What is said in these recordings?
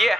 Yeah.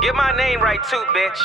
Get my name right too, bitch.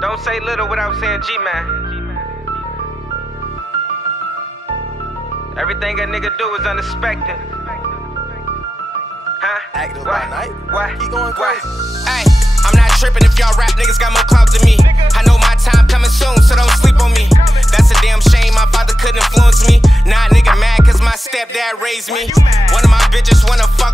Don't say little without saying G man. Everything a nigga do is unexpected. Huh? Active What? by night. What? Keep going What? crazy. Ay, I'm not tripping if y'all rap niggas got more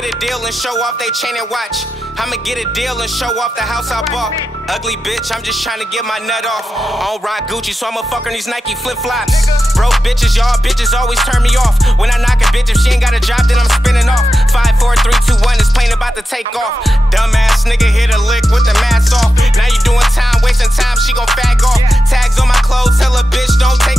get a deal and show off they chain and watch. I'ma get a deal and show off the house I bought. Ugly bitch, I'm just trying to get my nut off. I don't rock Gucci, so I'ma fuck in these Nike flip flops. Broke bitches, y'all bitches always turn me off. When I knock a bitch, if she ain't got a job, then I'm spinning off. Five, four, three, two, one, this plane about to take off. Dumbass nigga hit a lick with the mask off. Now you doing time, wasting time, she gon' fag off. Tags on my clothes, tell a bitch don't take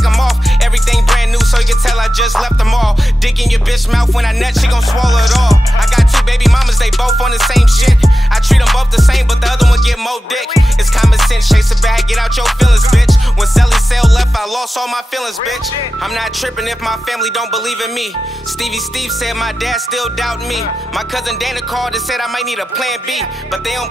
them off. Everything brand new, so you can tell I just left them all. Dick in your bitch mouth when I nut, she gon' swallow it all. I got two baby mamas, they both on the same shit. I treat them both the same, but the other one get more dick. It's common sense, chase a bag, get out your feelings, bitch. When Sally Sale left, I lost all my feelings, bitch. I'm not tripping if my family don't believe in me. Stevie Steve said my dad still doubt me. My cousin Dana called and said I might need a plan B. But they don't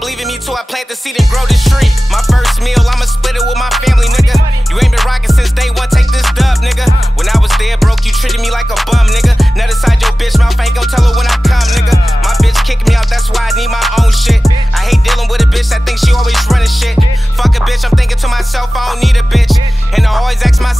believe in me till I plant the seed and grow this tree. My first meal, I'ma split it with my family, nigga.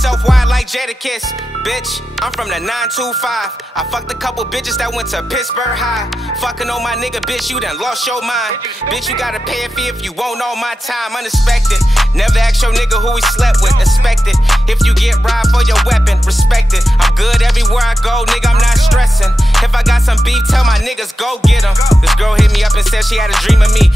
Myself I like Jadakiss. Bitch, I'm from the 925. I fucked a couple bitches that went to Pittsburg High. Fucking on my nigga, bitch, you done lost your mind. Bitch, you gotta pay a fee if you want all my time. Unexpected. Never ask your nigga who he slept with. Expect it. If you get robbed for your weapon, respect it. I'm good everywhere I go, nigga, I'm not stressing. If I got some beef, tell my niggas go get 'em. This girl hit me up and said she had a dream of me.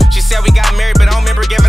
She said we got married, but I don't remember giving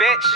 Bitch.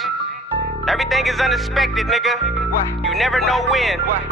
Everything is unexpected, nigga. What? You never know when. What?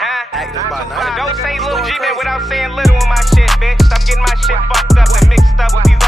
Huh? Active by So night. don't say Keep little G man without saying little on my shit, bitch. I'm getting my shit fucked up and mixed up with these